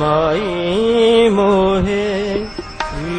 ਮਾਈ ਮੋਹੇ,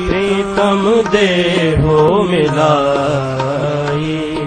ਪ੍ਰੀਤਮ ਦੇਹੋ ਮਿਲਾਈ।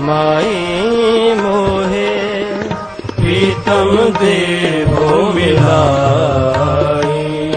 ਮਾਈ ਮੋਹੇ, ਪ੍ਰੀਤਮ ਦੇਹੋ ਮਿਲਾਈ।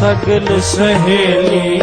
ਸਗਲ ਸਹੇਲੀ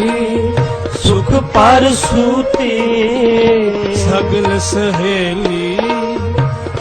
ਸੁਖ ਪਰ ਸੂਤੀ। ਸਗਲ ਸਹੇਲੀ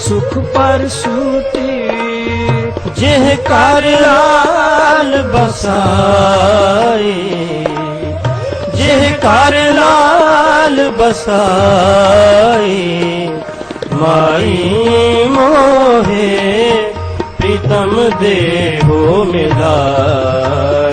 ਸੁਖ ਪਰ ਸੂਤੀ। ਜਿਹ ਕਰ ਲਾਲ ਬਸਾਈ ਜਿਹ ਕਰ ਲਾਲ ਬਸਾਈ ਮਾਈ ਮੋਹੇ ਪ੍ਰੀਤਮ ਦੇਹੋ ਮਿਲਾਈ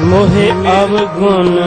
ਮੋਹੇ ਅਵਗੁਣ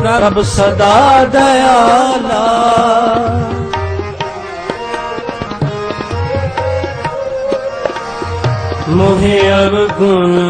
ਪ੍ਰਭ ਸਦਾ ਦਇਆਲਾ ਮੋਹਿ ਅਵਗੁਣ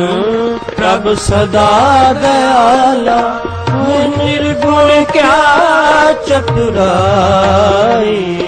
ਪ੍ਰਭ ਸਦਾ ਦਇਆਲਾ ਮੋਹਿ ਨਿਰਗੁਣ ਕਿਆ ਚਤੁਰਾਈ।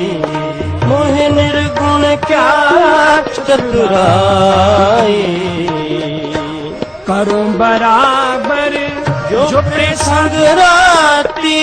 ਮੋਹਿ ਨਿਰਗੁਣ ਕਿਆ ਚਤੁਰਾਈ। ਕਰੋ ਬਰਾ ਜੋ ਪ੍ਰਸੰਗ ਰਾਤੀ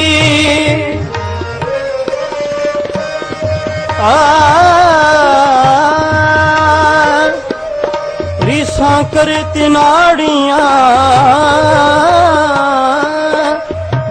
ਆ ਰੀਸਾਂ ਕਰ ਤਿਨਾੜੀਆਂ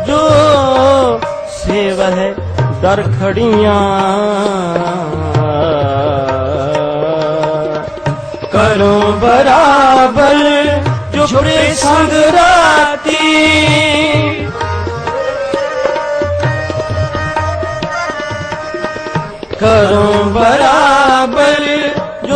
ਜੋ ਸੇਵਹਿ ਦਰ ਖੜੀਆਂ। ਕਰੋ ਬਰਾਬਰ ਜੋ ਛੁੜੇ ਸੰਗ ਰਾਤੀ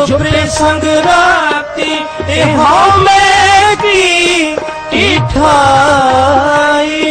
ਜੋ ਸੰਗ ਰਾਤੀ ਇਹ ਹਉ ਮੈਂ ਕੀ ਟਿਠਾਈ।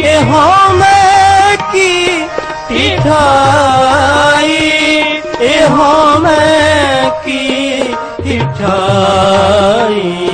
ਇਹ ਹਉ ਮੈਂ ਕੀ ਟਿਠਾਈ। ਇਹ ਹਉ ਮੈਂ ਕੀ ਟਿਠਾਈ।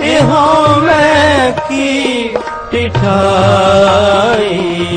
ਇਹ ਹਉ ਮੈਂ ਕੀ ਟਿਠਾਈ।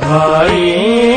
ਭਾਈ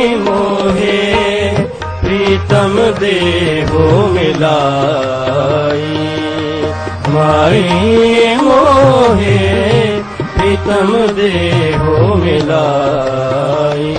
ਪ੍ਰੀਤਮ ਦੇਹੋ ਮਿਲਾਈ। ਮਾਈ ਮੋਹੇ ਪ੍ਰੀਤਮ ਦੇਹੋ ਮਿਲਾਈ।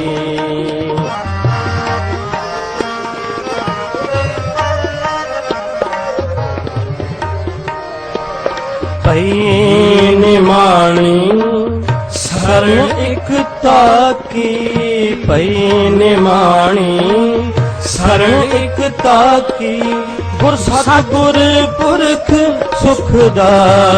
ਪਈ ਨਿਮਾਣੀ ਸਰਨ ਇਕ ਤਾਕੀ ਪਈ ਨਿਮਾਣੀ ਸਰਨ ਇਕ ਤਾਕੀ ਗੁਰ ਸਤਿਗੁਰ ਪੁਰਖ ਸੁਖਦਾਈ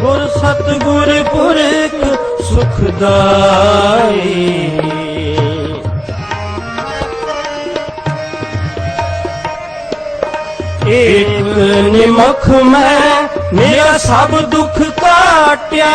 ਗੁਰ ਸਤਿਗੁਰ ਪੁਰਖ ਸੁਖਦਾਈ ਏਕ ਨਿਮਖ ਮੈਂ, ਮੇਰਾ ਸਭ ਦੁੱਖ ਕਾਟਿਆ।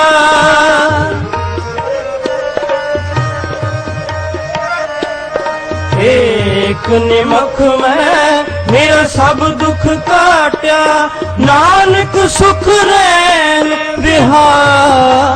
ਏਕ ਨਿਮਖ ਮੈਂ, ਮੇਰਾ ਸਭ ਦੁੱਖ ਕਾਟਿਆ ਨਾਨਕ ਸੁਖ ਰੈਣ ਵਿਹਾਈ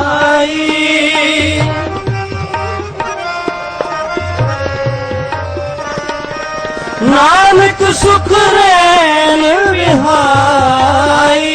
ਨਾਨਕ ਸੁਖ ਰੈਣ ਵਿਹਾਈ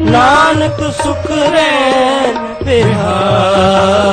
ਨਾਨਕ ਸੁਖ ਰੈਣ ਵਿਹਾਈ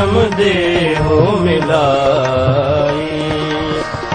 ਪ੍ਰੀਤਮ ਦੇਹੋ ਮਿਲਾਈ।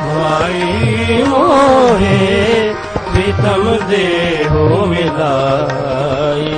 ਮਾਈ ਮੋਹੇ ਪ੍ਰੀਤਮ ਦੇਹੋ ਮਿਲਾਈ।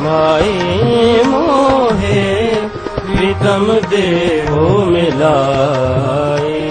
ਮਾਈ ਮੋਹੇ ਪ੍ਰੀਤਮ ਦੇਹੋ ਮਿਲਾਈ।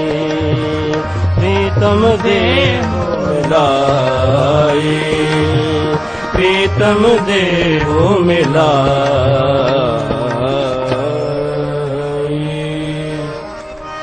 ਪ੍ਰੀਤਮ ਦੇਹੋ ਮਿਲਾਈ। ਪ੍ਰੀਤਮ ਦੇਹੋ ਮਿਲਾਈ।